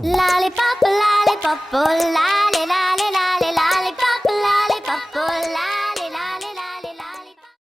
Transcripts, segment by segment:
Lollipop, lollipop, oh, lolly, lolly, lolly, lollipop, lollipop, oh, lolly, lolly, lolly, lollipop.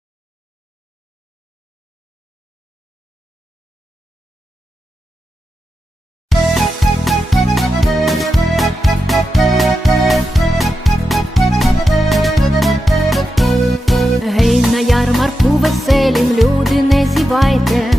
Гей, на ярмарку веселім, люди, не зівайте,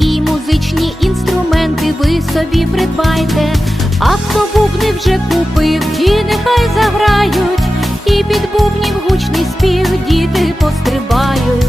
і музичні інструменти ви собі придбайте. А хто бубни вже купив, ті нехай заграють, і під бубнів гучний спів діти пострибають.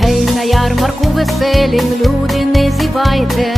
Гей, на ярмарку веселім, люди, не зівайте,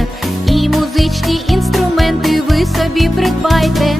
і музичні інструменти ви собі придбайте,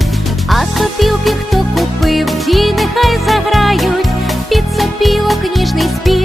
а сопілки хто купив, ті нехай заграють, під сопілок ніжний спів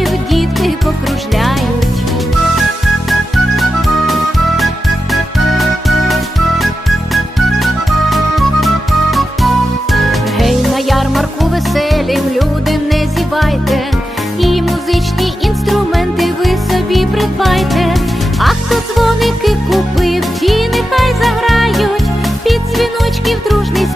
кружляю.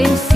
eles